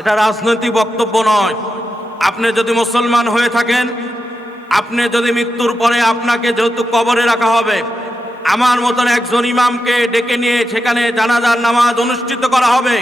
এটা রাজনৈতিক বক্তব্য নয়। আপনি যদি মুসলমান হয়ে থাকেন, আপনি যদি মৃত্যুর পরে আপনাকে যেহেতু কবরে রাখা হবে, আমার মতন একজন ইমামকে ডেকে নিয়ে সেখানে জানাজার নামাজ অনুষ্ঠিত করা হবে।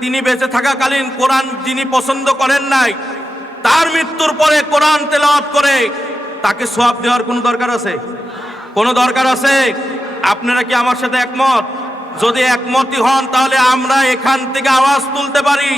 তিনি বেঁচে থাকাকালীন কোরআন যিনি পছন্দ করেন নাই, তার মৃত্যুর পরে কোরআন তেলাওয়াত করে তাকে সোয়াব দেওয়ার কোনো দরকার আছে? কোনো দরকার আছে? আপনারা কি আমার সাথে একমত? যদি একমতই হন, তাহলে আমরা এখান থেকে আওয়াজ তুলতে পারি।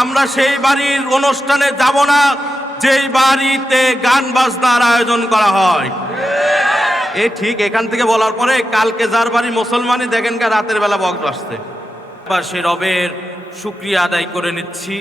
আমরা সেই বাড়ির অনুষ্ঠানে যাব না, যেই বাড়িতে গান বাজনার আয়োজন করা হয়। এ ঠিক এখান থেকে বলার পরে কালকে যার বাড়ি মুসলমানই দেখেন কা রাতের বেলা বক্ত আসছে সে রবের শুক্রিয়া আদায় করে নিচ্ছি।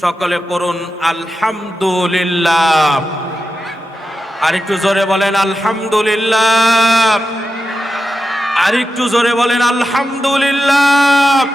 সকলে করুন আলহামদুলিল্লাহ। আর একটু জোরে বলেন, আলহামদুলিল্লাহ। আর একটু জোরে বলেন, আলহামদুলিল্লাহ।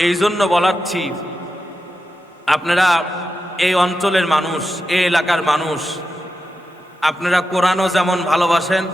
এই জন্য বলাচ্ছি, আপনারা এই অঞ্চলের মানুষ, এই এলাকার মানুষ, আপনারা কোরআনও যেমন ভালোবাসেন,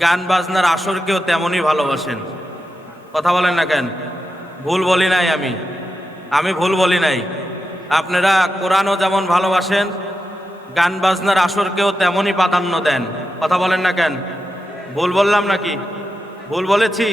গান বাজনার আসরকেও তেমনই ভালোবাসেন। কথা বলেন না কেন? ভুল বলি নাই আমি। আমি ভুল বলি নাই। আপনারা কোরআনও যেমন ভালোবাসেন, গান বাজনার আসরকেও তেমনই প্রাধান্য দেন। কথা বলেন না কেন? ভুল বললাম নাকি? ভুল বলেছি?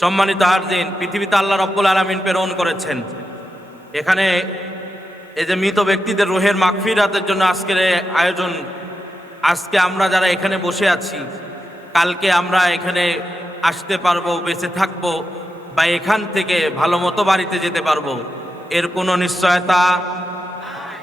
সম্মানিত হারদিন পৃথিবীতে আল্লাহ রব্বুল আলমিন প্রেরণ করেছেন। এখানে এই যে মৃত ব্যক্তিদের রোহের মাগফিরাতের জন্য আজকের আয়োজন, আজকে আমরা যারা এখানে বসে আছি, কালকে আমরা এখানে আসতে পারব, বেঁচে থাকব বা এখান থেকে ভালো মতো বাড়িতে যেতে পারব, এর কোনো নিশ্চয়তা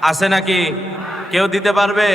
আছে নাকি? কেউ দিতে পারবে?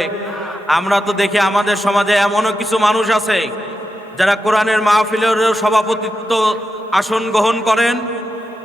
আমরা তো দেখি আমাদের সমাজে এমনও কিছু মানুষ আছে যারা কোরআনের মাহফিলের সভাপতিত্ব আসন গ্রহণ করেন,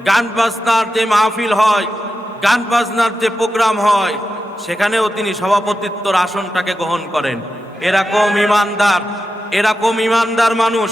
গান বাজনার যে মাহফিল হয়, গান বাজনার যে প্রোগ্রাম হয়, সেখানেও তিনি সভাপতিত্বর আসনটাকে গ্রহণ করেন। এরকম ইমানদার এরকম ইমানদার মানুষ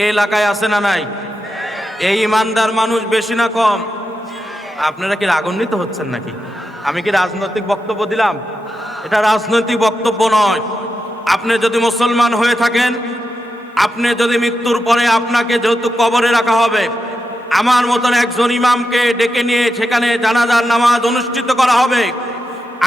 এ এলাকায় আছে না নাই? এই ইমানদার মানুষ বেশি না কম? আপনারা কি রাগান্বিত হচ্ছেন নাকি? আমি কি রাজনৈতিক বক্তব্য দিলাম? এটা রাজনৈতিক বক্তব্য নয়। আপনি যদি মুসলমান হয়ে থাকেন আপনি যদি মৃত্যুর পরে আপনাকে যেহেতু কবরে রাখা হবে, আমার মতন একজন ইমামকে ডেকে নিয়ে সেখানে জানাজার নামাজ অনুষ্ঠিত করা হবে।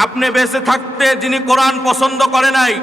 আপনি বেঁচে থাকতে যিনি কোরআন পছন্দ করে নাই,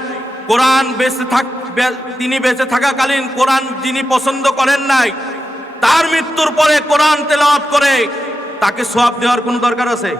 কোরআন বেঁচে থাক, তিনি বেঁচে থাকাকালীন কোরআন যিনি পছন্দ করেন নাই, তার মৃত্যুর পরে কোরআন তেলাওয়াত করে তাকে সোয়াব দেওয়ার কোনো দরকার আছে?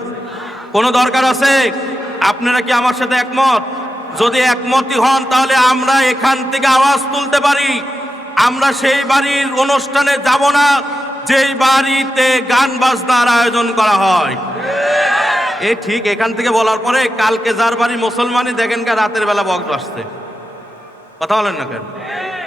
কোনো দরকার আছে? আপনারা কি আমার সাথে একমত? যদি একমতই হন, তাহলে আমরা এখান থেকে আওয়াজ তুলতে পারি। আমরা সেই বাড়ির অনুষ্ঠানে যাব না, যেই বাড়িতে গান বাজনার আয়োজন করা হয়। এ ঠিক, এখান থেকে বলার পরে কালকে যার বাড়ি মুসলমানই দেখেন কা, রাতের বেলা বক্ত আসছে কথা বলেন না কেন?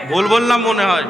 ভুল বললাম মনে হয়।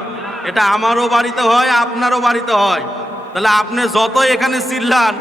এটা আমারও বাড়িতে হয়, আপনারও বাড়িতে হয়। তাহলে আপনি যত এখানে চিল্লান,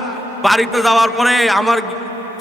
বাড়িতে যাওয়ার পরে আমার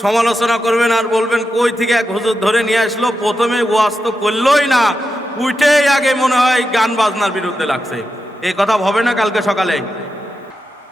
সমালোচনা করবেন আর বলবেন, কই থেকে এক হুজুর ধরে নিয়ে আসলো? প্রথমে ওয়াজ তো করলোই না। উঠেই আগে মনে হয় গান বাজনার বিরুদ্ধে লাগছে। এই কথা হবে না কালকে সকালে?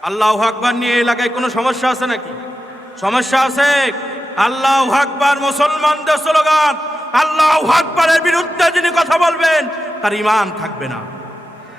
আল্লাহ আকবার নিয়ে এলাকায় কোনো সমস্যা আছে নাকি? সমস্যা আছে? আল্লাহ আকবার মুসলমানদের স্লোগান, আল্লাহ আকবরের বিরুদ্ধে যিনি কথা বলবেন, তার ইমান থাকবে না।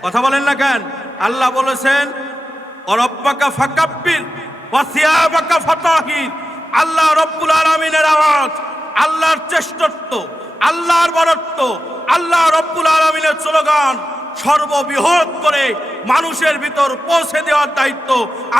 কথা বলেন না কেন? আল্লাহ বলেছেন, অরব্বাকা ফাকাব্বির ওয়াসিয়াবাকা ফাতাহির। আল্লাহ রব্বুল আলামিনের আওয়াজ, আল্লাহর চেষ্টত্ব আল্লাহর বরত্ব, আল্লাহ রব্বুল আলামিনের স্লোগান সর্ববৃহৎ করে মানুষের ভিতর পৌঁছে দেওয়ার দায়িত্ব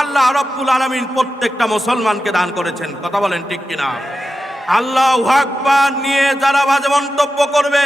আল্লাহ রব্বুল আলামিন প্রত্যেকটা মুসলমানকে দান করেছেন। কথা বলেন ঠিক কিনা? আল্লাহ আকবার নিয়ে যারা বাজে মন্তব্য করবে,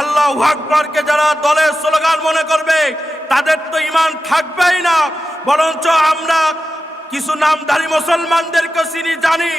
আল্লাহ আকবরকে যারা দলের স্লোগান মনে করবে, তাদের তো ইমান থাকবেই না। বরঞ্চ আমরা কিছু নামধারী মুসলমানদেরকে চিনি, জানি,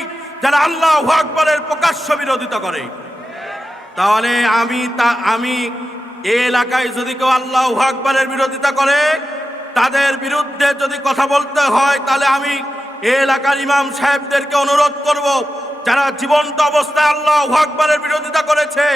যারা আল্লাহ আকবরের প্রকাশ্য বিরোধিতা করে। তাহলে আমি তা, আমি এলাকায় যদি কেউ আল্লাহ আকবরের বিরোধিতা করে, তাদের বিরুদ্ধে যদি কথা বলতে হয়, তাহলে আমি এলাকার ইমাম সাহেবদেরকে অনুরোধ করব, যারা জীবন্ত অবস্থায় আল্লাহ আকবরের বিরোধিতা করেছে,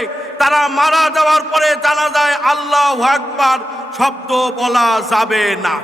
তারা মারা যাওয়ার পরে জানা যায় আল্লাহ আকবর শব্দ বলা যাবে না।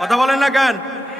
কথা বলেন না কেন?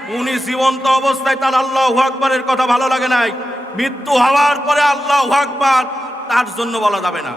উনি জীবন্ত অবস্থায় তার আল্লাহ আকবরের কথা ভালো লাগে নাই। মৃত্যু হওয়ার পরে আল্লাহ আকবর তার জন্য বলা যাবে না।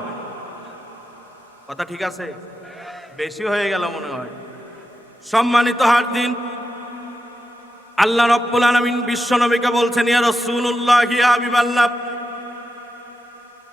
কথা ঠিক আছে? বেশি হয়ে গেল মনে হয়। সম্মানিত হার দিন, আল্লাহ রব্বুল আলামিন বিশ্ব নবীকে বলছেন রাসূলুল্লাহ হাবিবাল্লাহ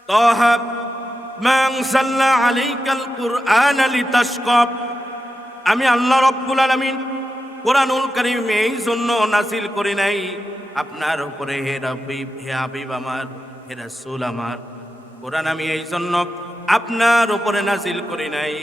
তাহা মা আনসালনা আলাইকাল কুরআন লিতাশকা আমি আল্লাহ রব্বুল আলামিন কোরআনুল করিম এই জন্য নাসিল করি নাই, আপনার উপরে হে রব্বিব হে আবিব আমার, হে রাসূল আমার। কোরআন আমি এই জন্য আপনার উপরে নাজিল করি নাই,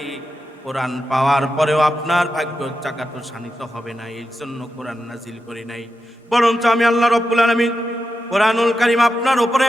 কোরআন পাওয়ার পরেও আপনার ভাগ্য চাকা তো শানিত হবে না, এই জন্য কোরআন নাজিল করি নাই। বরঞ্চ আমি আল্লাহ রব্বুল আলামিন কোরআনুল কারীম আপনার উপরে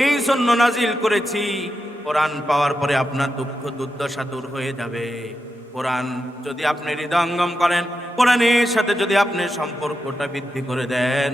এই জন্য নাজিল করেছি, কোরআন পাওয়ার পরে আপনার দুঃখ দুর্দশা দূর হয়ে যাবে। কোরআন যদি আপনি হৃদয়ঙ্গম করেন, কোরআনের সাথে যদি আপনি সম্পর্কটা বৃদ্ধি করে দেন,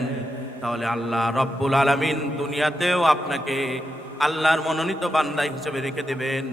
তাহলে আল্লাহ রব্বুল আলামিন দুনিয়াতেও আপনাকে আল্লাহর মনোনীত বান্দা হিসেবে রেখে দেবেন।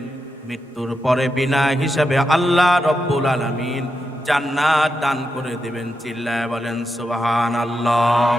মৃত্যুর পরে বিনা হিসাবে আল্লাহ রব্বুল আলামিন জান্নাত দান করে দেবেন, চিল্লায় বলেন সুবহান আল্লাহ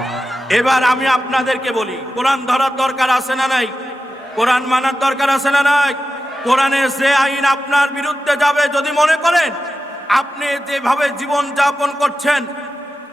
এবার আমি আপনাদেরকে বলি, কোরআন ধরার দরকার আছে না নাই? কোরআন মানার দরকার আছে না নাই? কোরআনে যে আইন আপনার বিরুদ্ধে যাবে, যদি মনে করেন আপনি যেভাবে জীবন যাপন করছেন,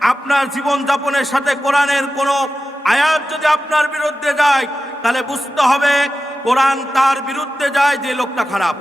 আপনার জীবন যাপনের সাথে কোরআনের কোনো আয়াত যদি আপনার বিরুদ্ধে যায়, তাহলে বুঝতে হবে কোরআন তার বিরুদ্ধে যায় যে লোকটা খারাপ।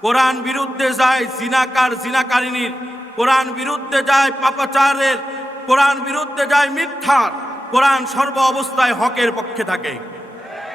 কোরআন বিরুদ্ধে যায় জিনাকার, জিনাকারিনীর। কোরআন বিরুদ্ধে যায় পাপাচারের। কোরআন বিরুদ্ধে যায় মিথ্যার। কোরআন সর্ব অবস্থায় হকের পক্ষে থাকে।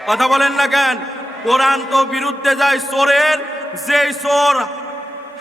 কথা বলেন না কেন? কোরআন তো বিরুদ্ধে যায় চোরের যে চোর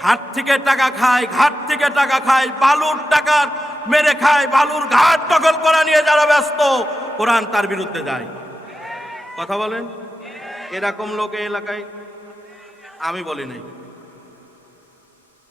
হাট থেকে টাকা খায়, ঘাট থেকে টাকা খায়, বালুর টাকা মেরে খায়, বালুর ঘাট দখল করা নিয়ে যারা ব্যস্ত, কোরআন তার বিরুদ্ধে যায়। কথা বলেন? এরকম লোক এলাকায়? আমি বলি নাই।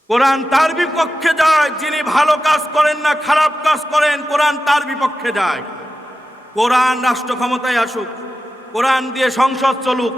কোরআন তার বিপক্ষে যায়, যিনি ভালো কাজ করেন না, খারাপ কাজ করেন, কোরআন তার বিপক্ষে যায়। কোরআন রাষ্ট্র ক্ষমতায় আসুক, কোরআন দিয়ে সংসদ চলুক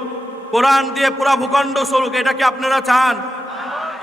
কোরআন দিয়ে পুরা ভূখণ্ড চলুক, এটা কি আপনারা চান?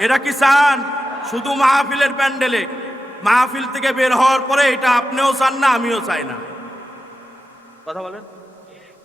এটা কি চান? শুধু মাহফিলের প্যান্ডেলে। মাহফিল থেকে বের হওয়ার পরে এটা আপনিও চান না, আমিও চাই না। কথা বলেন?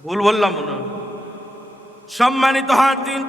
ভুল বললাম মনে। সম্মানিত দিন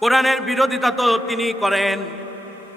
কোরআনের বিরোধিতা তো তিনি করেন।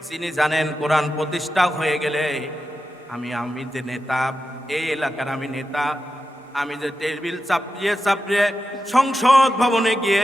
যিনি জানেন কোরআন প্রতিষ্ঠা হয়ে গেলে আমি আমি যে নেতা, এই এলাকার আমি নেতা আমি যে টেবিল চাপড়িয়ে চাপড়িয়ে সংসদ ভবনে গিয়ে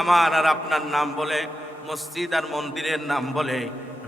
আমার আর আপনার নাম বলে, মসজিদ আর মন্দিরের নাম বলে,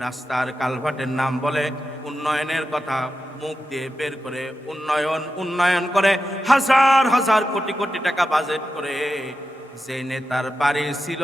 রাস্তার কালভাটের নাম বলে, উন্নয়নের কথা মুখ দিয়ে বের করে, উন্নয়ন উন্নয়ন করে, হাজার হাজার কোটি কোটি টাকা বাজেট করে। যে নেতার বাড়ি ছিল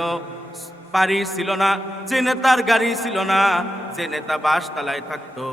বাড়ি ছিল না, যে নেতার গাড়ি ছিল না, যে নেতা বাসতলায় থাকতো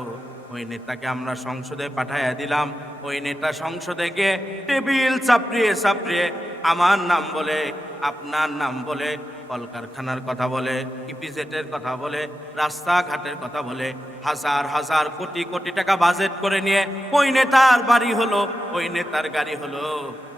ওই নেতাকে আমরা সংসদে পাঠাইয়া দিলাম। ওই নেতা সংসদে গিয়ে টেবিল চাপড়িয়ে চাপড়িয়ে আমার নাম বলে, আপনার নাম বলে, কলকারখানার কথা বলে, ইপিজেটের কথা বলে, রাস্তাঘাটের কথা বলে, হাজার হাজার কোটি কোটি টাকা বাজেট করে নিয়ে ওই নেতার বাড়ি হলো, ওই নেতার গাড়ি হলো।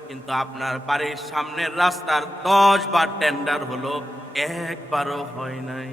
কিন্তু আপনার বাড়ির সামনের রাস্তার দশ বার টেন্ডার হলো, একবারও হয় নাই।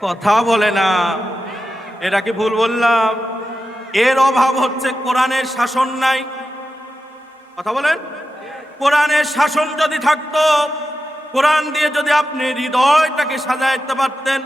কথা বলে না। এটা কি ভুল বললাম? এর অভাব হচ্ছে কোরআনের শাসন নাই। কথা বলেন? কোরআনের শাসন যদি থাকতো, কোরআন দিয়ে যদি আপনি হৃদয়টাকে সাজাইতে পারতেন,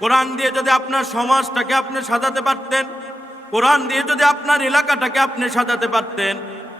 কোরআন দিয়ে যদি আপনার সমাজটাকে আপনি সাজাতে পারতেন, কোরআন দিয়ে যদি আপনার এলাকাটাকে আপনি সাজাতে পারতেন,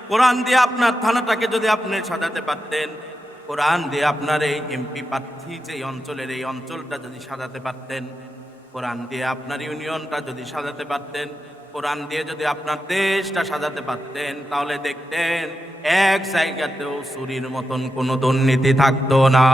কোরআন দিয়ে আপনার থানাটাকে যদি আপনি সাজাতে পারতেন, কোরআন দিয়ে আপনার এই এমপি প্রার্থী যে অঞ্চলের এই অঞ্চলটা যদি সাজাতে পারতেন কোরআন দিয়ে আপনার ইউনিয়নটা যদি সাজাতে পারতেন, কোরআন দিয়ে যদি আপনার দেশটা সাজাতে পারতেন, তাহলে দেখতেন এক জায়গাতেও চুরির মতন কোনো দুর্নীতি থাকতো না।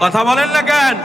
কথা বলেন না কেন?